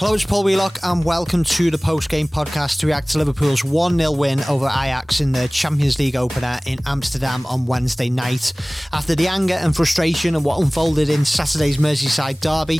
Hello, it's Paul Wheelock, and welcome to the post game podcast to react to Liverpool's 1 0 win over Ajax in the Champions League opener in Amsterdam on Wednesday night. After the anger and frustration of what unfolded in Saturday's Merseyside derby,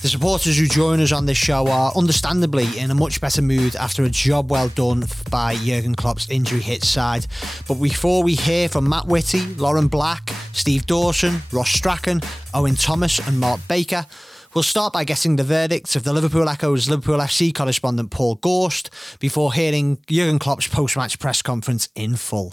the supporters who join us on this show are understandably in a much better mood after a job well done by Jurgen Klopp's injury hit side. But before we hear from Matt Whitty, Lauren Black, Steve Dawson, Ross Strachan, Owen Thomas, and Mark Baker, We'll start by getting the verdicts of the Liverpool Echo's Liverpool FC correspondent Paul Gorst before hearing Jurgen Klopp's post-match press conference in full.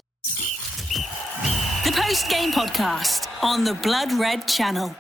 The post-game podcast on the Blood Red channel.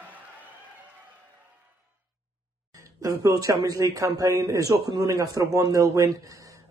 Liverpool Champions League campaign is up and running after a 1-0 win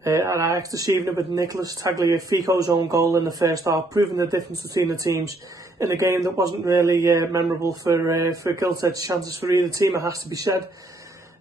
uh, at Ajax this evening with Nicolas Tagliafico's own goal in the first half, proving the difference between the teams in a game that wasn't really uh, memorable for uh, for gilt-edged chances for either team, it has to be said.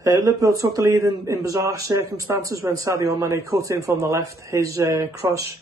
Uh, Liverpool took the lead in, in bizarre circumstances when Sadio Mane cut in from the left. His uh, cross,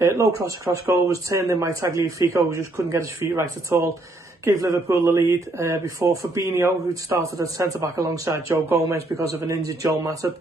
uh, low cross across goal was turned in by Tagliafico, who just couldn't get his feet right at all. Gave Liverpool the lead uh, before Fabinho, who'd started at centre-back alongside Joe Gomez because of an injured Joel Matip,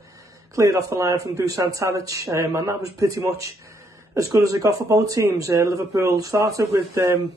cleared off the line from Dusan Tadic, um, and that was pretty much as good as it got for both teams. Uh, Liverpool started with um,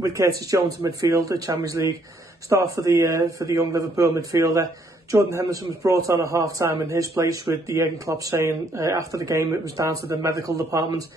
with Curtis Jones in midfield, the Champions League start for the uh, for the young Liverpool midfielder. Jordan Henderson was brought on at half time in his place with the Jurgen Klopp saying uh, after the game it was down to the medical department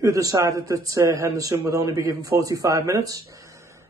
who decided that uh, Henderson would only be given 45 minutes.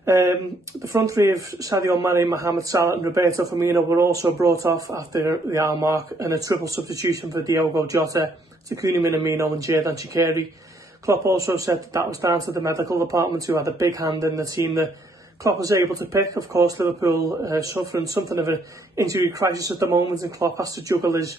Um, the front three of Sadio Mane, Mohamed Salah and Roberto Firmino were also brought off after the hour mark and a triple substitution for Diogo Jota, Takumi Minamino and Xherdan Shaqiri. Klopp also said that, that was down to the medical department who had a big hand in the team that Klopp was able to pick. Of course, Liverpool uh, suffering something of an injury crisis at the moment, and Klopp has to juggle his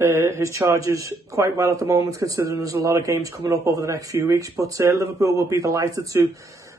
uh, his charges quite well at the moment, considering there's a lot of games coming up over the next few weeks. But uh, Liverpool will be delighted to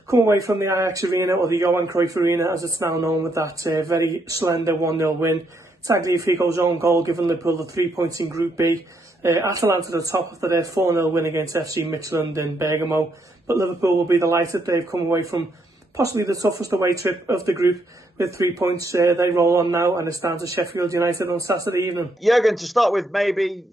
come away from the Ajax Arena, or the Johan Cruyff Arena as it's now known, with that uh, very slender 1-0 win. Tagliafico's own goal, giving Liverpool the three points in Group B. Uh, Atalanta at the top after their 4-0 win against FC Midtjylland in Bergamo. But Liverpool will be delighted they've come away from possibly the toughest away trip of the group with three points. Uh, they roll on now and it's down to Sheffield United on Saturday evening. Jurgen, to start with, maybe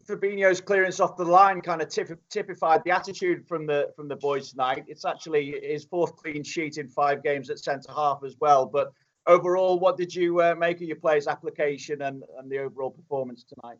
Fabinho's clearance off the line kind of typified the attitude from the from the boys tonight. It's actually his fourth clean sheet in five games at centre half as well. But overall, what did you uh, make of your players' application and, and the overall performance tonight?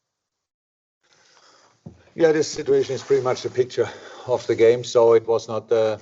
Yeah, this situation is pretty much the picture of the game. So it was not the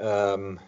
um,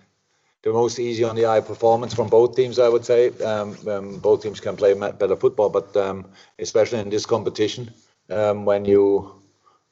the most easy on the eye performance from both teams, I would say. Um, um, both teams can play better football, but um, especially in this competition, um, when you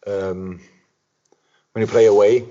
um, when you play away,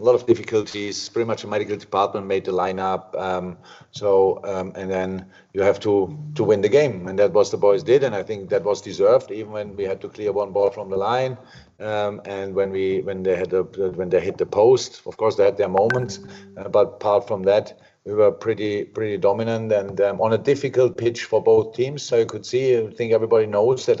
a lot of difficulties. Pretty much the medical department made the lineup. Um, so um, and then you have to to win the game, and that was the boys did, and I think that was deserved. Even when we had to clear one ball from the line, um, and when we when they had a, when they hit the post, of course they had their moments, uh, but apart from that we were pretty pretty dominant and um, on a difficult pitch for both teams. So you could see, I think everybody knows that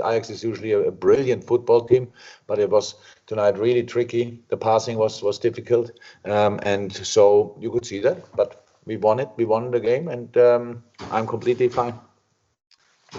Ajax is usually a, a, brilliant football team, but it was tonight really tricky. The passing was was difficult, um, and so you could see that. But we won it. We won the game, and um, I'm completely fine.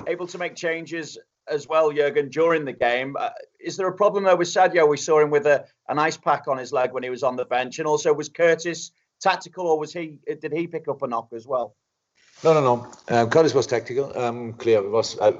Able to make changes as well, Jurgen, during the game. Uh, is there a problem though with Sadio? We saw him with a, an ice pack on his leg when he was on the bench, and also was Curtis tactical, or was he? Did he pick up a knock as well? No, no, no. Um, Curtis was tactical. Um, clear. It was uh,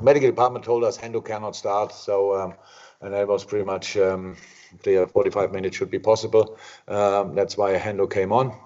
medical department told us Hendo cannot start, so um, and that was pretty much um, clear. 45 minutes should be possible. Um, that's why Hendo came on,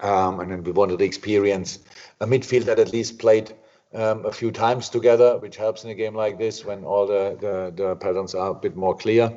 um, and then we wanted to experience a midfield that at least played um, a few times together, which helps in a game like this when all the the, the patterns are a bit more clear.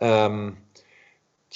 Um,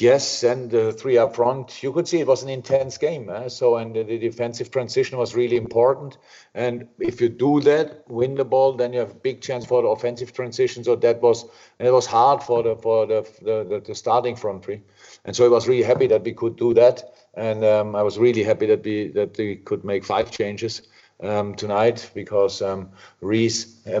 Yes, and the three up front, you could see it was an intense game. Eh? So, and the, the, defensive transition was really important. And if you do that, win the ball, then you have a big chance for the offensive transition. So that was, and it was hard for the for the the, the starting front three. And so I was really happy that we could do that. And um, I was really happy that we that we could make five changes um, tonight because um, Rhys uh,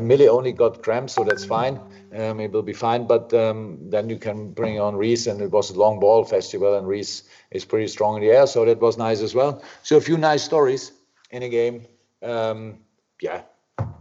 Millie only got cramps, so that's fine. Um, it will be fine, but um, then you can bring on Rhys, and it was a long ball festival, and Rhys is pretty strong in the air, so that was nice as well. So a few nice stories in a game. Um, yeah,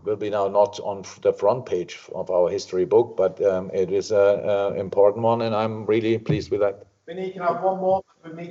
will be now not on the front page of our history book, but um, it is an important one, and I'm really pleased with that. Vinny, can I have one more?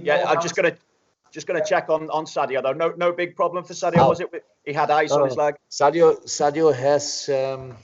Yeah, I'm just gonna just gonna check on on Sadio though. No, no big problem for Sadio, oh. was it? He had ice on his leg. Sadio, Sadio has um,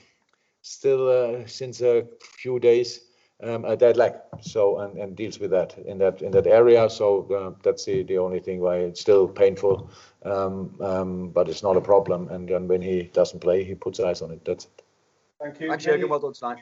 still uh, since a few days um, a dead leg, so and, and deals with that in that in that area. So uh, that's the, the only thing why it's still painful, um, um, but it's not a problem. And then when he doesn't play, he puts eyes on it. That's it. Thank you. Thanks, Jürgen. Well done tonight.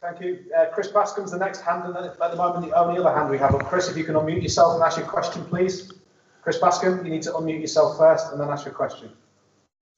Thank you. Uh, Chris Bascombe's the next hand, and at the moment, the only other hand we have. But Chris, if you can unmute yourself and ask your question, please. Chris Bascombe, you need to unmute yourself first and then ask your question.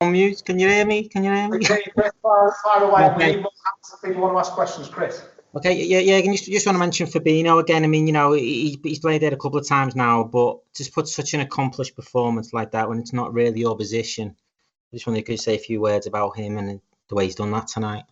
Unmute. Can you hear me? Can you hear me? Okay, Chris, fire, fire away. Okay. People want to ask questions, Chris. Okay, yeah, yeah. Just, just want to mention Fabinho again. I mean, you know, he, he's played there a couple of times now, but just put such an accomplished performance like that when it's not really your position. I just wanted to say a few words about him and the way he's done that tonight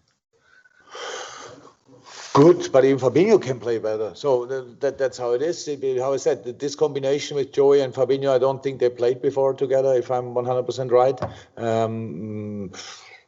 good, but even Fabinho can play better. So that, that's how it is. How I said, this combination with Joey and Fabinho, I don't think they played before together. If I'm 100% right, um,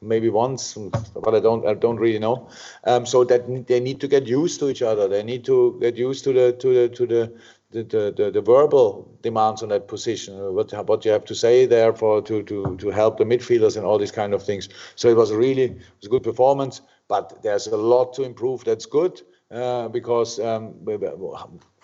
maybe once, but I don't, I don't really know. Um, so that they need to get used to each other. They need to get used to the, to the, to the. The, the, the, verbal demands on that position, what what you have to say there for to to to help the midfielders and all these kind of things. So it was really it was a good performance but there's a lot to improve. That's good uh, because um,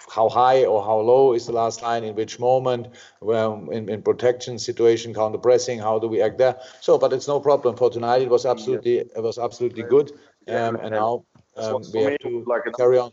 how high or how low is the last line in which moment well, in, in protection situation counter pressing how do we act there? So but it's no problem. For tonight it was absolutely it was absolutely good um, and now um, we have to carry on.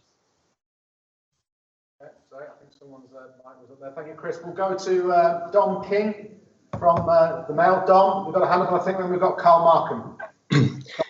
Sorry i think someone's uh, mic was up there. Thank you chris. We'll go to uh, dom king from uh, the mail. Dom we've got a hand up i think then we've got carl markham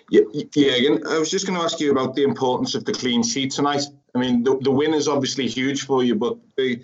yeah, yeah, I was just going to ask you about the importance of the clean sheet tonight. I mean, the, the win is obviously huge for you, but the,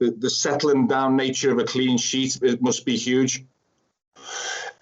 the, the settling down nature of a clean sheet it must be huge.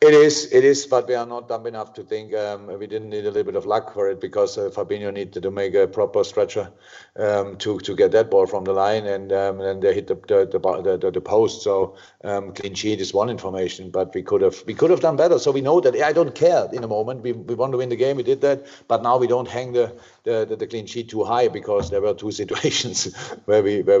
It is, it is, but we are not dumb enough to think um, we didn't need a little bit of luck for it because uh, Fabinho needed to make a proper stretcher um, to to get that ball from the line, and um, and they hit the the the, the, the post. So um, clean sheet is one information, but we could have we could have done better. So we know that I don't care in a moment. We we want to win the game. We did that, but now we don't hang the the, the, the clean sheet too high because there were two situations where we where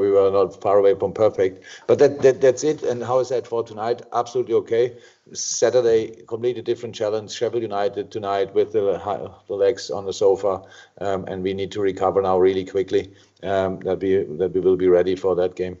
we were not far away from perfect. But that, that that's it. And how is that for tonight? Absolutely okay. Saturday, completely different challenge. Sheffield United tonight with the, the legs on the sofa, um, and we need to recover now really quickly. Um, that we that we will be ready for that game.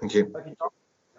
Thank you. Thank you, Tom.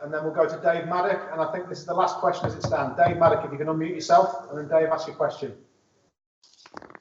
And then we'll go to Dave Maddock, and I think this is the last question as it stands. Dave Maddock, if you can unmute yourself, and then Dave, ask your question.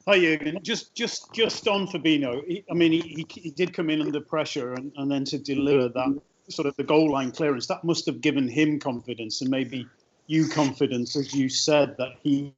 Hi Jurgen. Just just just on Fabinho. He, I mean, he, he did come in under pressure, and, and then to deliver that sort of the goal line clearance, that must have given him confidence, and maybe you confidence, as you said, that he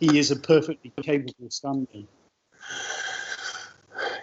he is a perfectly capable stand-in.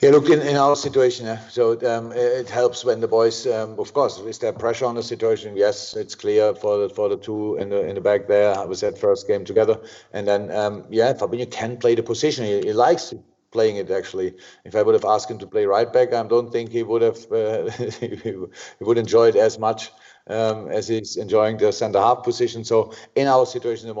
Yeah, look, in, in our situation, yeah, so um, it helps when the boys, um, of course, is there pressure on the situation? Yes, it's clear for the for the two in the in the back there. I was at first game together, and then um, yeah, Fabinho can play the position. He, he likes playing it actually. If I would have asked him to play right back, I don't think he would have uh, he would enjoy it as much um, as he's enjoying the center half position. So in our situation at the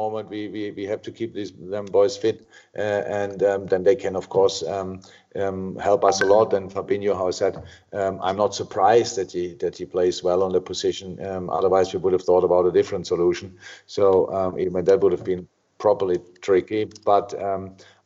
moment, we we, we have to keep these them boys fit, uh, and um, then they can of course um, um help us a lot. And Fabinho, how I said, um, I'm not surprised that he that he plays well on the position. Um, otherwise, we would have thought about a different solution. So even that would have been properly tricky, but.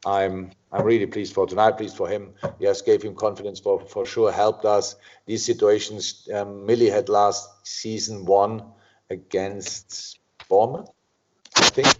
I'm I'm really pleased for tonight, pleased for him. Yes, gave him confidence for for sure, helped us. These situations um, Millie had last season one against Bournemouth, I think,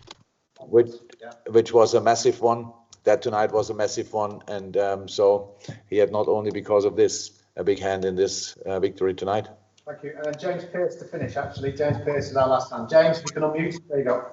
which yeah. which was a massive one. That tonight was a massive one, and um, so he had not only because of this a big hand in this uh, victory tonight. Thank you. And then James Pearce to finish. Actually, James Pearce is our last hand. James, you can unmute. There you go.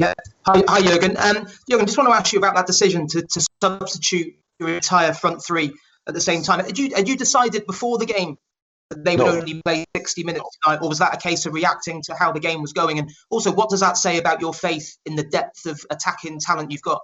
Yeah. Hi, hi Jurgen. Um, Jurgen, just want to ask you about that decision to, to substitute your entire front three at the same time. Had you had you decided before the game that they would only play 60 minutes tonight, or was that a case of reacting to how the game was going? And also, what does that say about your faith in the depth of attacking talent you've got?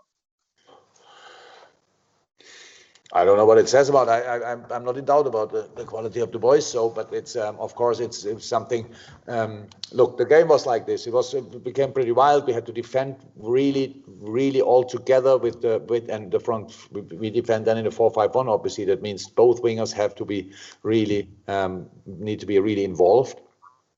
I don't know what it says about. I, I I'm not in doubt about the, the quality of the boys. So, but it's um, of course it's, it's something. Um, look, the game was like this. It was it became pretty wild. We had to defend really, really all together with the with and the front. We, we defend then in a four-five-one. Obviously, that means both wingers have to be really um, need to be really involved.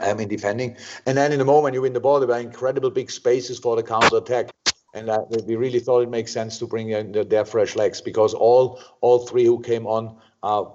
Um, in defending, and then in the moment you win the ball, there were incredible big spaces for the counter attack and we really thought it makes sense to bring in their fresh legs because all all three who came on are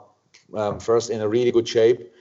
um, first in a really good shape,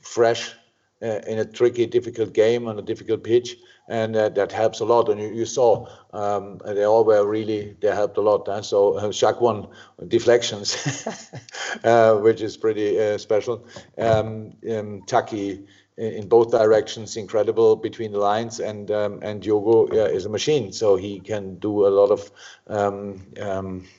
fresh uh, in a tricky, difficult game on a difficult pitch, and uh, that helps a lot. And you, you saw um, they all were really they helped a lot. So uh, won deflections, uh, which is pretty uh, special. Um, um, Taki in both directions incredible between the lines and um, and Diogo is a machine. So he can do a lot of um, um,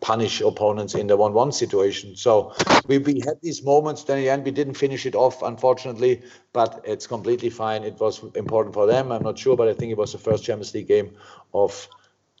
punish opponents in the 1-1 situation. So we, we had these moments then in the end we didn't finish it off unfortunately but it's completely fine. It was important for them I'm not sure but I think it was the first Champions League game of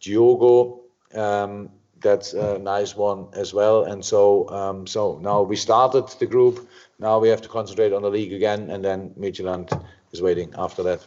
Diogo um, that's a nice one as well. And so um, so now we started the group now we have to concentrate on the league again, and then Midtjylland is waiting after that.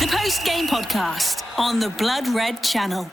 The post game podcast on the Blood Red channel.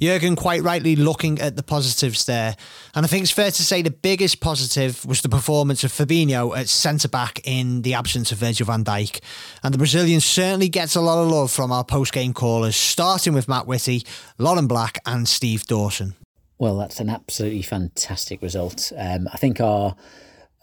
Jurgen quite rightly looking at the positives there. And I think it's fair to say the biggest positive was the performance of Fabinho at centre back in the absence of Virgil van Dijk. And the Brazilian certainly gets a lot of love from our post game callers, starting with Matt Whitty, Lauren Black, and Steve Dawson. Well, that's an absolutely fantastic result. Um, I think our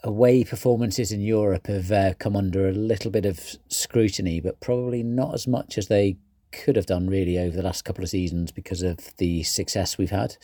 away performances in Europe have uh, come under a little bit of scrutiny, but probably not as much as they could have done really over the last couple of seasons because of the success we've had.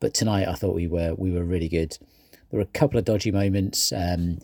But tonight, I thought we were we were really good. There were a couple of dodgy moments. Um,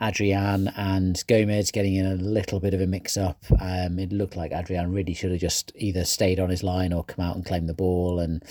Adrian and Gomez getting in a little bit of a mix up. Um, it looked like Adrian really should have just either stayed on his line or come out and claim the ball, and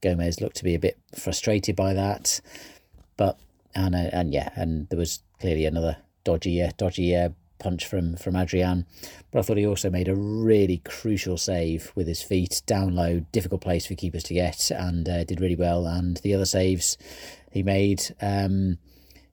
Gomez looked to be a bit frustrated by that, but and uh, and yeah, and there was clearly another dodgy uh, dodgy uh, punch from from Adrian, but I thought he also made a really crucial save with his feet down low, difficult place for keepers to get, and uh, did really well. And the other saves he made, um,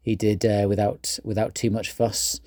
he did uh, without without too much fuss,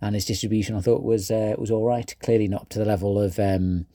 and his distribution I thought was uh, was all right. Clearly not up to the level of um,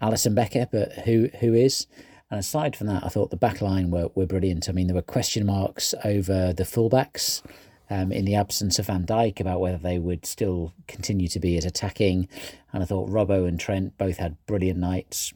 Alisson Becker, but who who is. And aside from that, I thought the back line were, were brilliant. I mean, there were question marks over the fullbacks um, in the absence of Van Dijk about whether they would still continue to be as attacking. And I thought Robbo and Trent both had brilliant nights.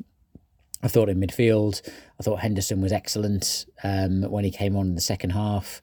I thought in midfield, I thought Henderson was excellent um, when he came on in the second half.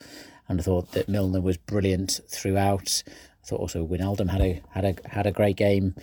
And I thought that Milner was brilliant throughout. I thought also Wijnaldum had a had a had a great game.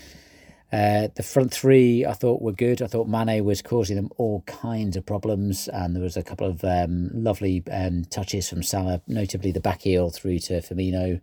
Uh, the front three I thought were good. I thought Mane was causing them all kinds of problems, and there was a couple of um, lovely um, touches from Salah, notably the back heel through to Firmino.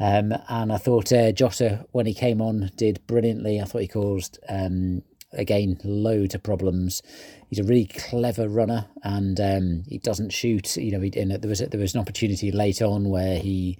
Um, and I thought uh, Jota, when he came on, did brilliantly. I thought he caused um, again loads of problems. He's a really clever runner, and um, he doesn't shoot. You know, he, there was a, there was an opportunity late on where he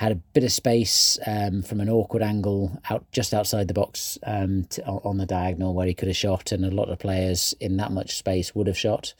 had a bit of space um, from an awkward angle out just outside the box um, to, on the diagonal where he could have shot, and a lot of players in that much space would have shot.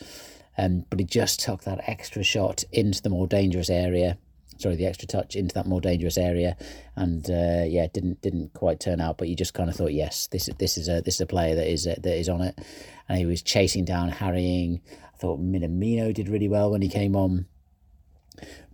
Um, but he just took that extra shot into the more dangerous area. Sorry, the extra touch into that more dangerous area, and uh, yeah, didn't didn't quite turn out. But you just kind of thought, yes, this this is a this is a player that is uh, that is on it, and he was chasing down, harrying. I thought Minamino did really well when he came on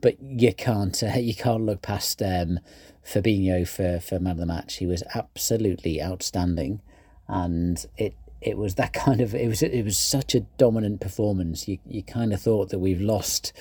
but you can't uh, you can't look past um, Fabinho for for man of the match. He was absolutely outstanding, and it it was that kind of it was it was such a dominant performance. You you kind of thought that we've lost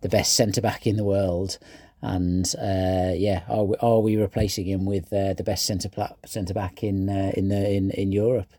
the best centre back in the world. And uh, yeah, are we, are we replacing him with uh, the best centre centre back in uh, in the in in Europe?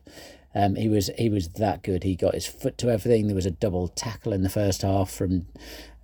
Um, he was he was that good. He got his foot to everything. There was a double tackle in the first half from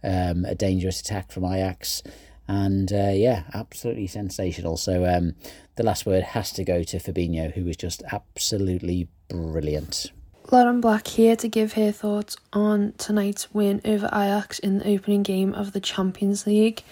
um, a dangerous attack from Ajax. And uh, yeah, absolutely sensational. So um, the last word has to go to Fabinho, who was just absolutely brilliant. Lauren Black here to give her thoughts on tonight's win over Ajax in the opening game of the Champions League.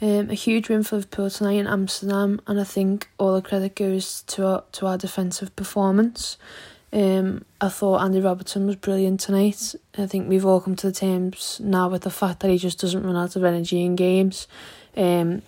Um, a huge win for Liverpool tonight in Amsterdam, and I think all the credit goes to our, to our defensive performance. Um, I thought Andy Robertson was brilliant tonight. I think we've all come to the terms now with the fact that he just doesn't run out of energy in games. Um,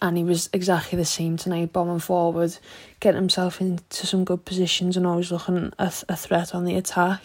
and he was exactly the same tonight, bombing forward, getting himself into some good positions and always looking at a threat on the attack.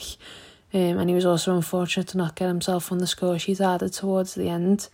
Um, and he was also unfortunate to not get himself on the score sheet added towards the end.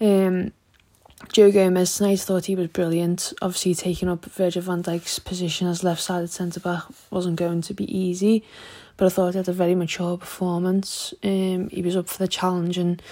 Um, Joe Gomez tonight thought he was brilliant. Obviously, taking up Virgil van Dijk's position as left sided centre back wasn't going to be easy, but I thought he had a very mature performance. Um, he was up for the challenge and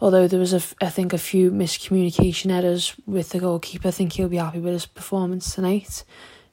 although there was a, I think a few miscommunication errors with the goalkeeper, I think he'll be happy with his performance tonight.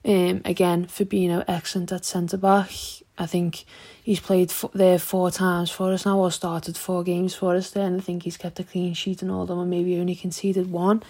Um, again, Fabinho excellent at centre back. I think he's played f- there four times for us now, or started four games for us there, and I think he's kept a clean sheet in all of them, and maybe only conceded one.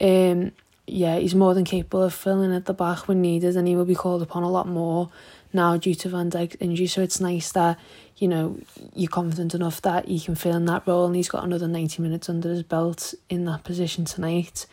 Um, yeah, he's more than capable of filling at the back when needed, and he will be called upon a lot more now due to Van Dijk's injury. So it's nice that you know you're confident enough that he can fill in that role, and he's got another ninety minutes under his belt in that position tonight.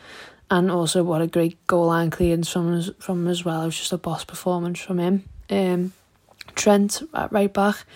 And also, what a great goal line clearance from from as well. It was just a boss performance from him. Um, Trent at right back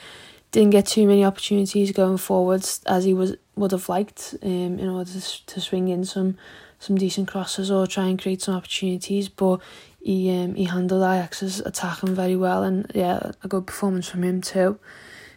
didn't get too many opportunities going forwards as he was would have liked um, in order to, to swing in some some decent crosses or try and create some opportunities. But he um, he handled Ajax's attacking very well, and yeah, a good performance from him too.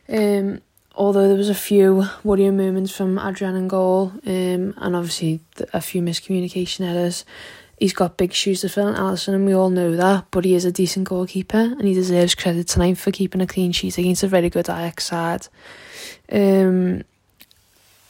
Um, although there was a few worrying moments from Adrian and goal, um, and obviously a few miscommunication errors. He's got big shoes to fill in Alisson, and we all know that. But he is a decent goalkeeper, and he deserves credit tonight for keeping a clean sheet against a very good Ajax side. Um,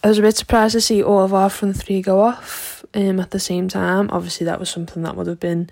I was a bit surprised to see all of our front three go off um, at the same time. Obviously, that was something that would have been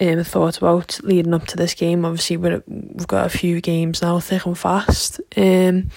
um, thought about leading up to this game. Obviously, we're, we've got a few games now, thick and fast. Um,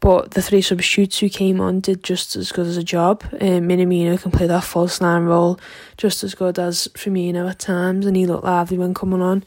but the three substitutes who came on did just as good as a job. Um, Minamino can play that false nine role just as good as Firmino at times, and he looked lively when coming on.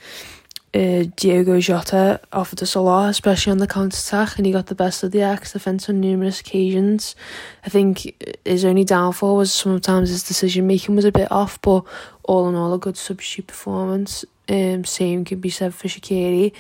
Uh, Diogo Jota offered us a lot, especially on the counter attack, and he got the best of the Ajax defence on numerous occasions. I think his only downfall was sometimes his decision making was a bit off, but all in all, a good substitute performance. Um, same could be said for Shaqiri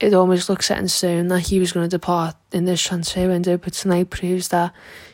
it almost looks set in stone that he was going to depart in this transfer window, but tonight proves that,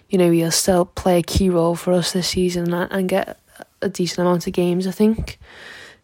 you know, he'll still play a key role for us this season and, and get a decent amount of games, I think.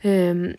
Um,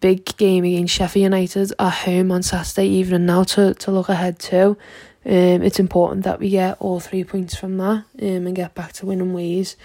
big game against Sheffield United at home on Saturday evening now to, to look ahead to. Um, it's important that we get all three points from that um, and get back to winning ways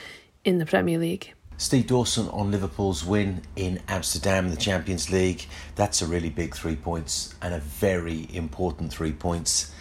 in the Premier League. Steve Dawson on Liverpool's win in Amsterdam, the Champions League. That's a really big three points and a very important three points.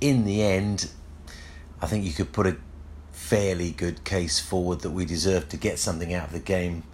In the end, I think you could put a fairly good case forward that we deserve to get something out of the game.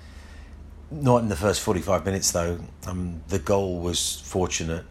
Not in the first 45 minutes, though. Um, the goal was fortunate.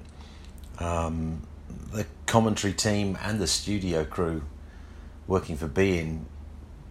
Um, the commentary team and the studio crew working for beIN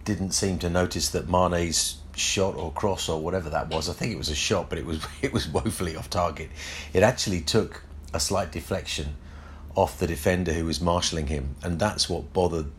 didn't seem to notice that Mane's shot or cross or whatever that was. I think it was a shot, but it was it was woefully off target. It actually took a slight deflection off the defender who was marshalling him, and that's what bothered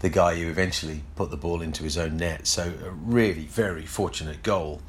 the guy who eventually put the ball into his own net. So a really very fortunate goal,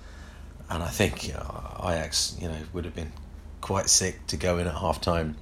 and I think you know, Ajax you know would have been quite sick to go in at half time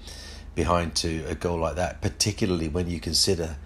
behind to a goal like that, particularly when you consider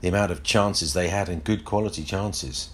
the amount of chances they had and good quality chances.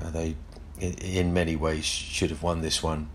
Uh, they, in many ways, should have won this one.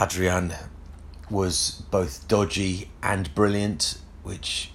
Adrian was both dodgy and brilliant, which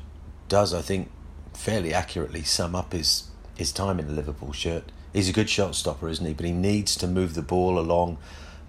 does, I think, fairly accurately sum up his, his time in the Liverpool shirt. He's a good shot stopper, isn't he? But he needs to move the ball along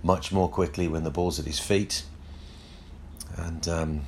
much more quickly when the ball's at his feet. And um,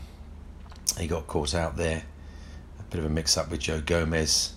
he got caught out there. A bit of a mix up with Joe Gomez,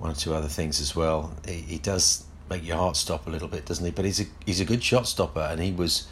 one or two other things as well. He, he does make your heart stop a little bit, doesn't he? But he's a he's a good shot stopper, and he was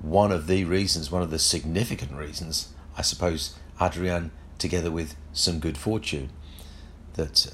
one of the reasons, one of the significant reasons, I suppose, Adrian, together with some good fortune, that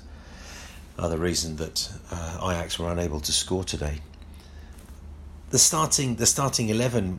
are the reason that uh, Ajax were unable to score today. The starting the starting eleven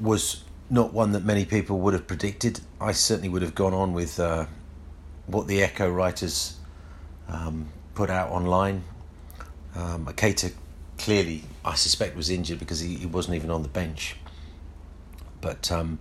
was not one that many people would have predicted. I certainly would have gone on with uh, what the Echo writers um, put out online. Um, clearly, I suspect, was injured because he, he wasn't even on the bench. But um,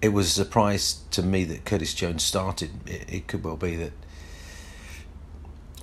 it was a surprise to me that Curtis Jones started. It, it could well be that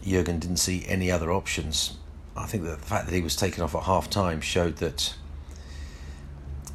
Jurgen didn't see any other options. I think that the fact that he was taken off at half time showed that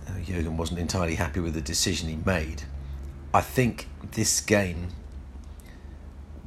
uh, Jurgen wasn't entirely happy with the decision he made. I think this game,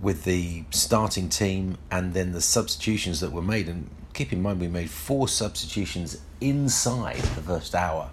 with the starting team and then the substitutions that were made, and keep in mind we made four substitutions inside the first hour,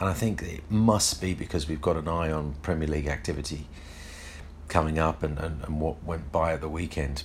and I think it must be because we've got an eye on Premier League activity coming up and, and, and what went by at the weekend.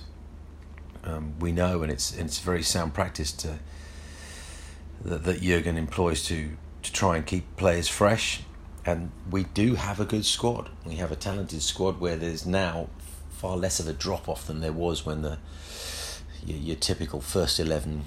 Um, we know, and it's it's very sound practice to that, that Jurgen employs to to try and keep players fresh. And we do have a good squad. We have a talented squad where there's now far less of a drop off than there was when the your, your typical first eleven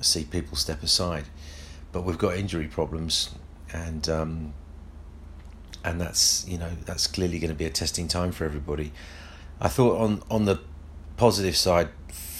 see people step aside. But we've got injury problems, and um, and that's you know that's clearly going to be a testing time for everybody. I thought on on the positive side,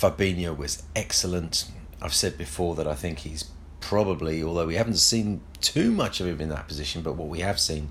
Fabinho was excellent. I've said before that I think he's probably, although we haven't seen too much of him in that position, but what we have seen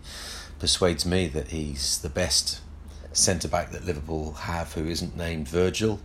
persuades me that he's the best centre back that Liverpool have who isn't named Virgil.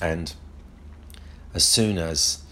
And as soon as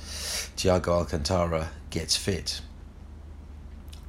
Thiago Alcantara gets fit,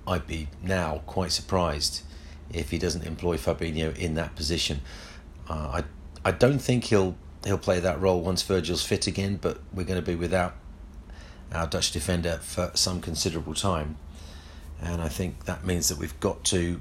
I'd be now quite surprised if he doesn't employ Fabinho in that position. Uh, I I don't think he'll he'll play that role once Virgil's fit again, but we're going to be without our Dutch defender for some considerable time. And I think that means that we've got to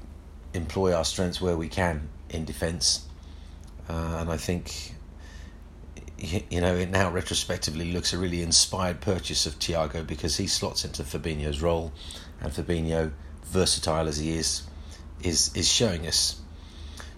employ our strengths where we can in defence. Uh, and I think, you know, it now retrospectively looks a really inspired purchase of Thiago because he slots into Fabinho's role. And Fabinho, versatile as he is, is, is showing us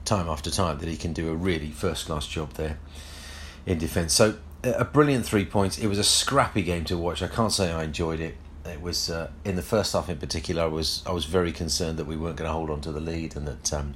time after time that he can do a really first class job there in defence. So a brilliant three points. It was a scrappy game to watch. I can't say I enjoyed it. It was uh, in the first half in particular. I was I was very concerned that we weren't going to hold on to the lead and that um,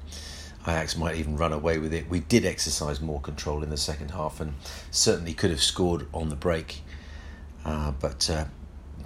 Ajax might even run away with it. We did exercise more control in the second half and certainly could have scored on the break. Uh, but uh,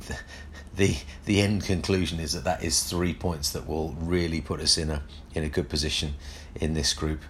the, the end conclusion is that that is three points that will really put us in a in a good position in this group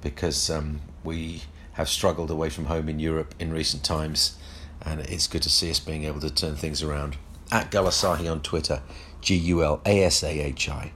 because um, we have struggled away from home in Europe in recent times, and it's good to see us being able to turn things around. At Gulasahi on Twitter, G U L A S A H I.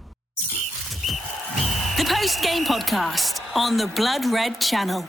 The post game podcast on the Blood Red channel.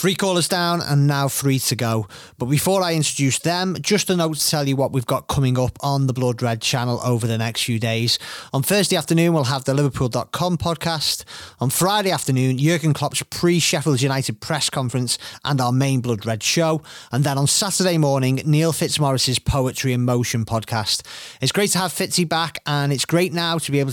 Three callers down and now three to go. But before I introduce them, just a note to tell you what we've got coming up on the Blood Red channel over the next few days. On Thursday afternoon, we'll have the Liverpool.com podcast. On Friday afternoon, Jurgen Klopp's pre Sheffield United press conference and our main Blood Red show. And then on Saturday morning, Neil Fitzmaurice's Poetry in Motion podcast. It's great to have Fitzy back, and it's great now to be able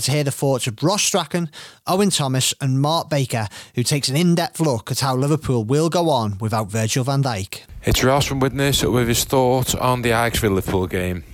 to hear the thoughts of Ross Strachan, Owen Thomas, and Mark Baker, who takes an in depth look at how Liverpool will go on without Virgil van Dijk. It's Ross from Widnes with his thoughts on the Ajax Liverpool game.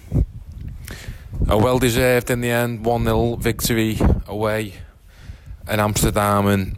A well deserved in the end 1 0 victory away in Amsterdam, and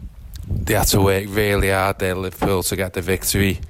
they had to work really hard there, Liverpool, to get the victory.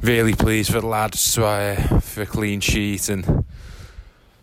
Really pleased for the lads to, uh, for a clean sheet, and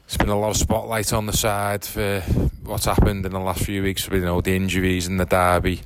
it's been a lot of spotlight on the side for what's happened in the last few weeks, you know, the injuries and the derby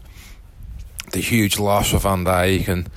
the huge loss of Van Dijk and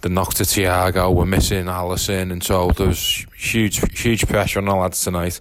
the knock to Thiago. We're missing Alisson, and so there was huge, huge pressure on the lads tonight,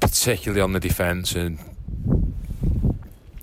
particularly on the defence. And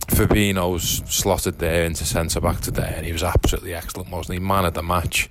Fabinho's slotted there into centre back today, and he was absolutely excellent, wasn't he? Man of the match,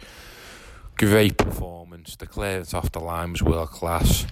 great performance. The clearance off the line was world class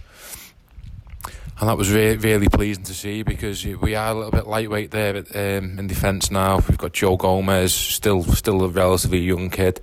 and that was really really pleasing to see because we are a little bit lightweight there um, in defence now. We've got Joe Gomez, still still a relatively young kid.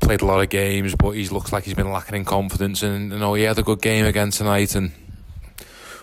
Played a lot of games, but he looks like he's been lacking in confidence. And you know he had a good game again tonight, and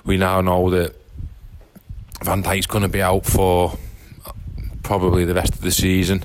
we now know that Van Dijk's going to be out for probably the rest of the season.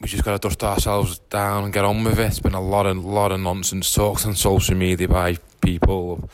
We just got to dust ourselves down and get on with it. It's been a lot of lot of nonsense talks on social media by people.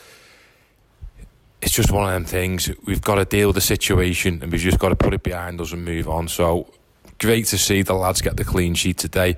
it's just one of them things. We've got to deal with the situation and we've just got to put it behind us and move on. So great to see the lads get the clean sheet today.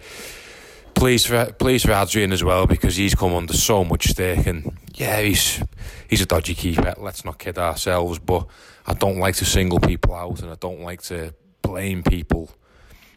Pleased for for Adrian as well because he's come under so much stick and yeah he's he's a dodgy keeper. Let's not kid ourselves, but I don't like to single people out and I don't like to blame people.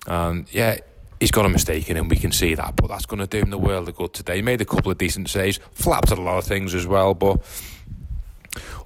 And yeah, he's got a mistake in him. We can see that, but that's going to do him the world of good today. He made a couple of decent saves, flapped at a lot of things as well, but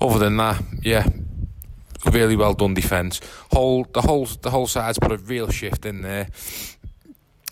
other than that, yeah, really well done defence. Whole the whole the whole side's put a real shift in there.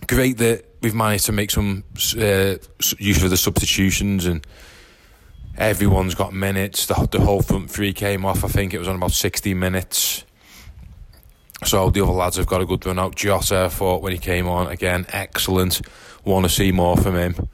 Great that we've managed to make some uh, use of the substitutions and everyone's got minutes. The, the whole front three came off. I think it was on about 60 minutes. So the other lads have got a good run out. Jota, I thought when he came on again, excellent. Want to see more from him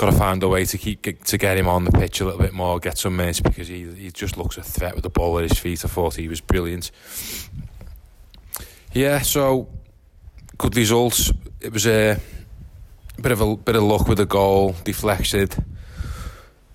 got to find a way to keep to get him on the pitch a little bit more, get some minutes because he he just looks a threat with the ball at his feet. I thought he was brilliant. Yeah, so good results. It was a bit of a bit of luck with the goal, deflected,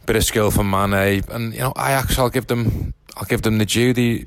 bit of skill from Mane, and you know Ajax. I'll give them I'll give them the due. They,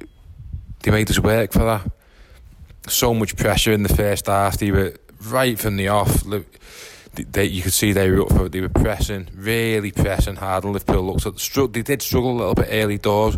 they made us work for that. So much pressure in the first half. They were right from the off they, you could see they were up for They were pressing, really pressing hard. And Liverpool looked at the They did struggle a little bit early doors,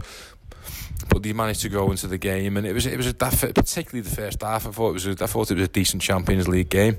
but they managed to go into the game. And it was it was a, particularly the first half. I thought it was a, I thought it was a decent Champions League game.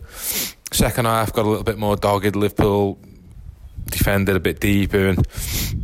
Second half got a little bit more dogged. Liverpool defended a bit deeper and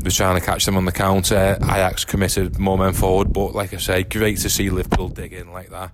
was trying to catch them on the counter. Ajax committed more men forward, but like I say, great to see Liverpool dig in like that.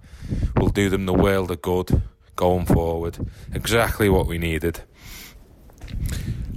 We'll do them the world of good going forward. Exactly what we needed.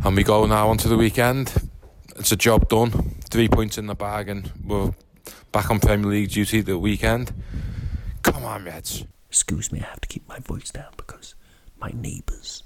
And we go now onto the weekend. It's a job done. Three points in the bag, and we're back on Premier League duty the weekend. Come on, Reds. Excuse me, I have to keep my voice down because my neighbours.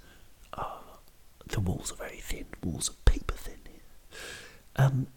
The walls are very thin, walls are paper thin here. Um,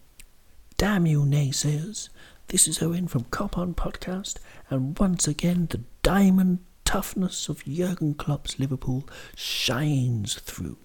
damn you, naysayers. This is Owen from Cop On Podcast, and once again, the diamond toughness of Jurgen Klopp's Liverpool shines through.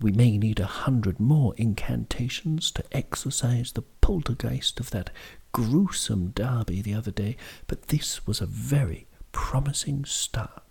We may need a hundred more incantations to exorcise the poltergeist of that gruesome derby the other day, but this was a very promising start.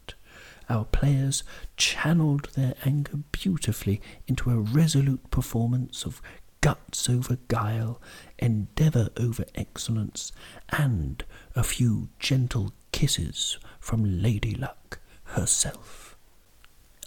Our players channeled their anger beautifully into a resolute performance of guts over guile, endeavour over excellence, and a few gentle kisses from Lady Luck herself.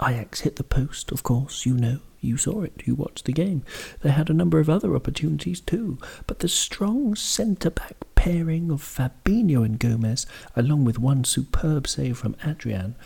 Ajax hit the post, of course, you know. You saw it, you watched the game. They had a number of other opportunities too, but the strong centre back pairing of Fabinho and Gomez, along with one superb save from Adrian,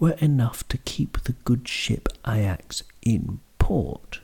were enough to keep the good ship Ajax in port.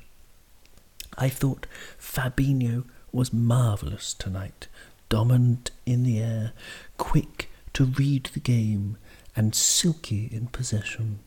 I thought Fabinho was marvellous tonight, dominant in the air, quick to read the game, and silky in possession.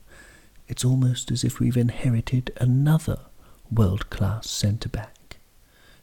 It's almost as if we've inherited another world class centre back.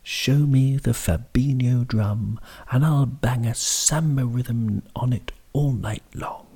Show me the Fabinho drum, and I'll bang a samba rhythm on it all night long.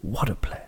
What a player!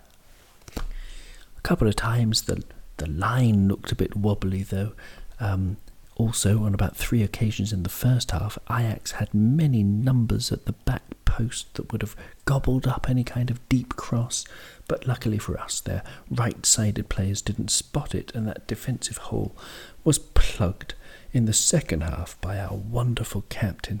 Couple of times the the line looked a bit wobbly though. Um, also, on about three occasions in the first half, Ajax had many numbers at the back post that would have gobbled up any kind of deep cross, but luckily for us, their right sided players didn't spot it, and that defensive hole was plugged in the second half by our wonderful captain,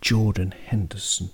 Jordan Henderson.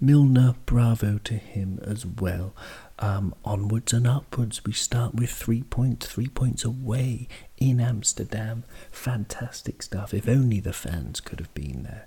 Milner, bravo to him as well. Um, onwards and upwards, we start with three points, three points away in Amsterdam. Fantastic stuff. If only the fans could have been there.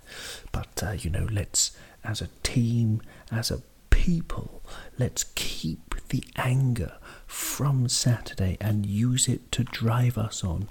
But, uh, you know, let's, as a team, as a people, let's keep the anger from Saturday and use it to drive us on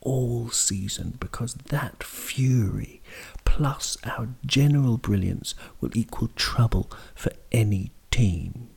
all season because that fury plus our general brilliance will equal trouble for any team.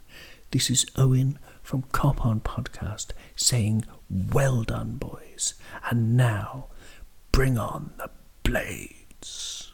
This is Owen from Cop On Podcast saying, Well done, boys. And now, bring on the blades.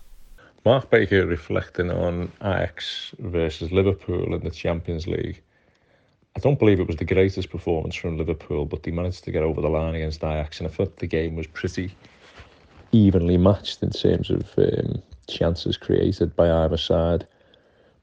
Mark Baker reflecting on Ajax versus Liverpool in the Champions League. I don't believe it was the greatest performance from Liverpool, but they managed to get over the line against Ajax, and I thought the game was pretty evenly matched in terms of um, chances created by either side.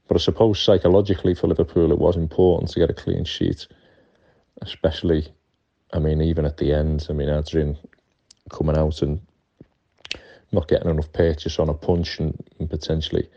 But I suppose psychologically for Liverpool, it was important to get a clean sheet, especially, I mean, even at the end. I mean, Adrian coming out and not getting enough purchase on a punch and, and potentially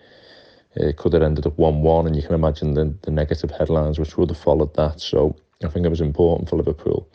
it uh, could have ended up 1 1. And you can imagine the, the negative headlines which would have followed that. So I think it was important for Liverpool.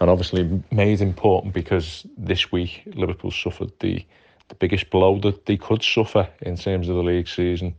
And obviously made important because this week Liverpool suffered the, the biggest blow that they could suffer in terms of the league season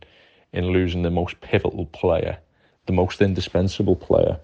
in losing the most pivotal player, the most indispensable player,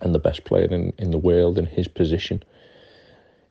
and the best player in, in the world in his position,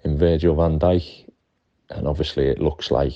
in Virgil van Dijk. And obviously, it looks like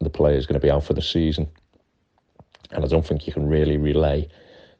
the player is going to be out for the season. And I don't think you can really relay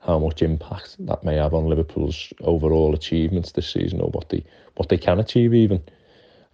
how much impact that may have on Liverpool's overall achievements this season or what they what they can achieve even.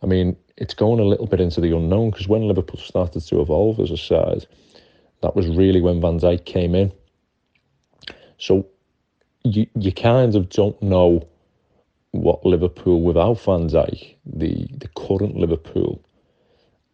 I mean, it's going a little bit into the unknown because when Liverpool started to evolve as a side, that was really when Van Dijk came in. So you you kind of don't know what Liverpool without Van Dijk, the the current Liverpool,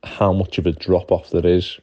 how much of a drop off there is.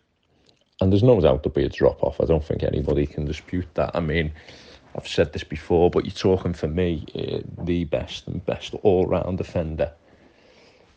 And there's no doubt there'll be a drop off. I don't think anybody can dispute that. I mean, I've said this before, but you're talking for me uh, the best and best all round defender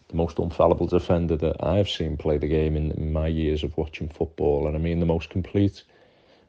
the most infallible defender that I've seen play the game in, in, my years of watching football, and I mean the most complete.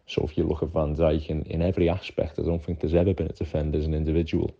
So if you look at Van Dijk in, in every aspect, I don't think there's ever been a defender as an individual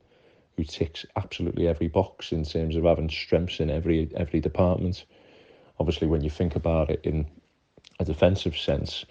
who ticks absolutely every box in terms of having strengths in every every department. Obviously, when you think about it in a defensive sense,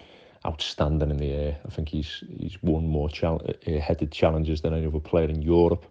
outstanding in the air. I think he's he's won more chal- headed challenges than any other player in Europe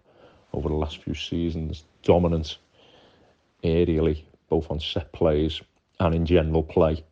over the last few seasons. Dominant aerially, both on set plays and in general play.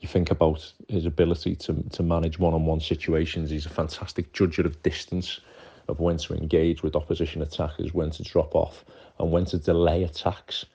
You think about his ability to, to manage one-on-one situations. He's a fantastic judger of distance, of when to engage with opposition attackers, when to drop off, and when to delay attacks,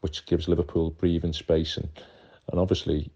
which gives Liverpool breathing space. And, and obviously,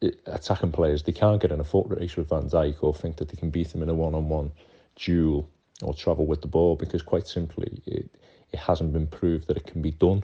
it, attacking players, they can't get in a foot race with Van Dijk or think that they can beat him in a one-on-one duel or travel with the ball because quite simply, it, it hasn't been proved that it can be done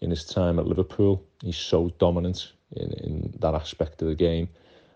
in his time at Liverpool. He's so dominant in, in that aspect of the game.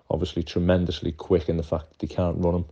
Obviously, tremendously quick in the fact that he can't run him,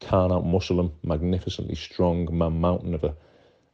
can't outmuscle him. Magnificently strong man mountain of a,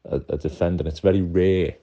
a, a defender. And it's very rare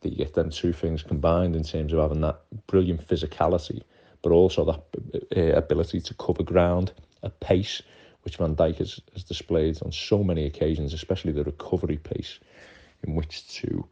that you get them two things combined in terms of having that brilliant physicality, but also that uh, ability to cover ground a pace, which Van Dijk has, has displayed on so many occasions, especially the recovery pace in which to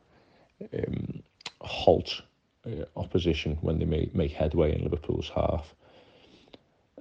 um, halt uh, opposition when they make, make headway in Liverpool's half.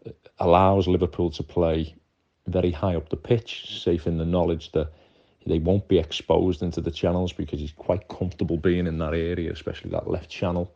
It allows Liverpool to play very high up the pitch, safe in the knowledge that they won't be exposed into the channels because he's quite comfortable being in that area, especially that left channel.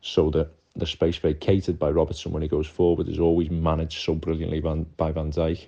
So that the space vacated by Robertson when he goes forward is always managed so brilliantly by, by Van Dijk.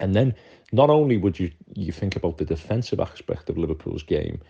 And then not only would you you think about the defensive aspect of Liverpool's game,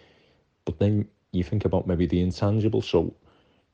but then you think about maybe the intangible. So,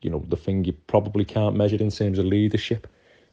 you know, the thing you probably can't measure in terms of leadership.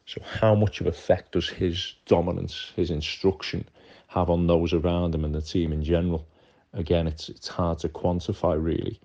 So, how much of effect does his dominance, his instruction, have on those around him and the team in general? Again, it's it's hard to quantify really.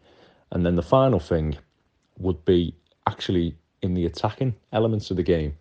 And then the final thing would be actually in the attacking elements of the game.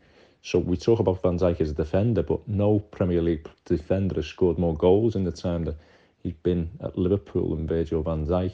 So we talk about Van Dijk as a defender, but no Premier League defender has scored more goals in the time that he's been at Liverpool than Virgil van Dijk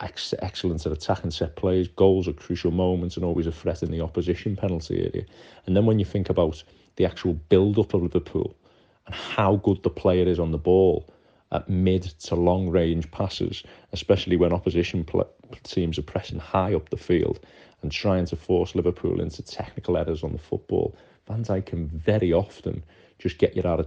ex- excellence at attacking set plays, goals at crucial moments, and always a threat in the opposition penalty area. And then when you think about the actual build up of Liverpool and how good the player is on the ball at mid to long range passes, especially when opposition pl- teams are pressing high up the field and trying to force Liverpool into technical errors on the football. Van Dijk can very often just get you out of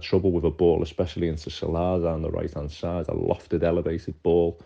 trouble with a ball, especially into Salah down the right hand side, a lofted, elevated ball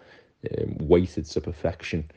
um, weighted to perfection.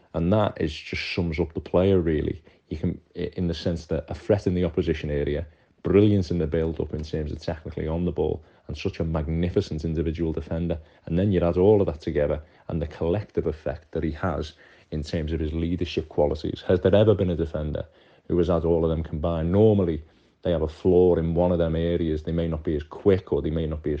And that is just sums up the player really. You can, in the sense that a threat in the opposition area, brilliance in the build up in terms of technically on the ball, and such a magnificent individual defender. And then you add all of that together and the collective effect that he has in terms of his leadership qualities. Has there ever been a defender who has had all of them combined? Normally, they have a flaw in one of them areas. They may not be as quick, or they may not be as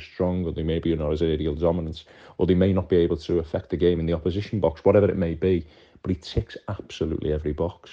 strong, or they may be not as aerial dominance, or they may not be able to affect the game in the opposition box, whatever it may be. But he ticks absolutely every box.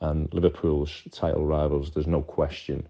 And Liverpool's title rivals, there's no question,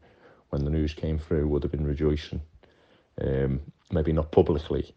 when the news came through, would have been rejoicing. Um, maybe not publicly,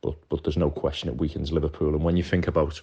but but there's no question it weakens Liverpool. And when you think about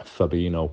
Fabinho,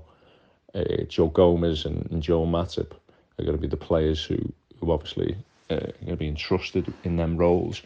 uh, Joe Gomez, and, and Joe Matip are going to be the players who who obviously uh, are going to be entrusted in them roles.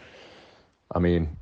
I mean,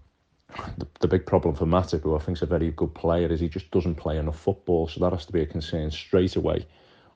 the, the big problem for Matip, who I think is a very good player, is he just doesn't play enough football. So that has to be a concern straight away.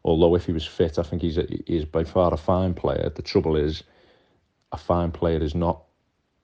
Although if he was fit, I think he's a, he's by far a fine player. The trouble is, a fine player is not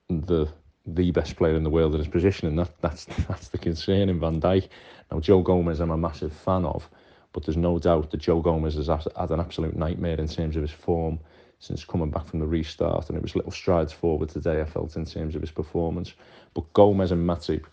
the the best player in the world in his position, and that, that's that's the concern in Van Dijk. Now, Joe Gomez, I'm a massive fan of, but there's no doubt that Joe Gomez has had an absolute nightmare in terms of his form since coming back from the restart, and it was little strides forward today. I felt in terms of his performance, but Gomez and Matip,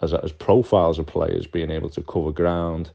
as as profiles of players, being able to cover ground,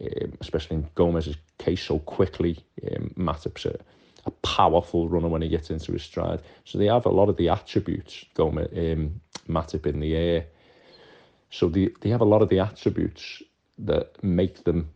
um, especially in Gomez's case, so quickly. Um, Matip's a powerful runner when he gets into his stride. So they have a lot of the attributes, Gomez, um, Matip in the air. So they, they have a lot of the attributes that make them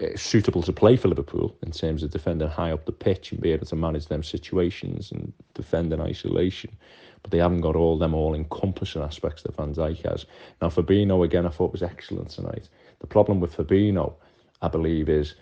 uh, suitable to play for Liverpool in terms of defending high up the pitch and be able to manage them situations and defend in isolation. But they haven't got all them all-encompassing aspects that Van Dijk has. Now, Fabinho, again, I thought was excellent tonight. The problem with Fabinho, I believe, is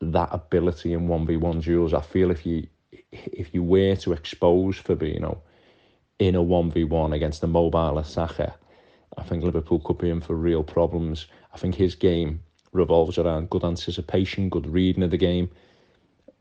that ability in 1v1 duels. I feel if you if you were to expose Fabinho in a 1v1 against a mobile attacker, I think Liverpool could be in for real problems. I think his game revolves around good anticipation, good reading of the game.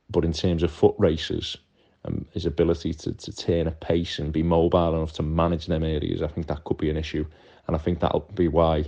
But in terms of foot races, um, his ability to, to turn a pace and be mobile enough to manage them areas, I think that could be an issue. And I think that'll be why,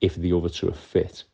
if the other two are fit,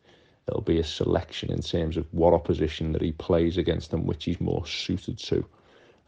it'll be a selection in terms of what opposition that he plays against and which he's more suited to.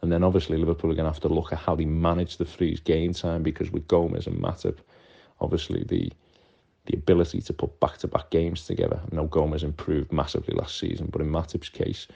And then obviously Liverpool are going to have to look at how they manage the freeze game time because with Gomez and Matip, obviously the the ability to put back-to-back games together. I know Gomez improved massively last season, but in Matip's case,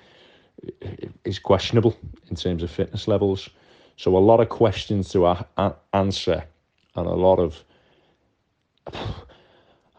is questionable in terms of fitness levels. So a lot of questions to answer and a lot of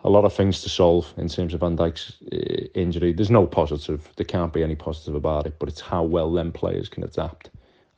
a lot of things to solve in terms of Van Dijk's uh, injury. There's no positive. There can't be any positive about it, but it's how well them players can adapt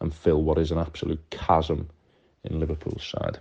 and fill what is an absolute chasm in Liverpool's side.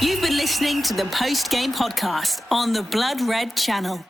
You've been listening to the post game podcast on the Blood Red channel.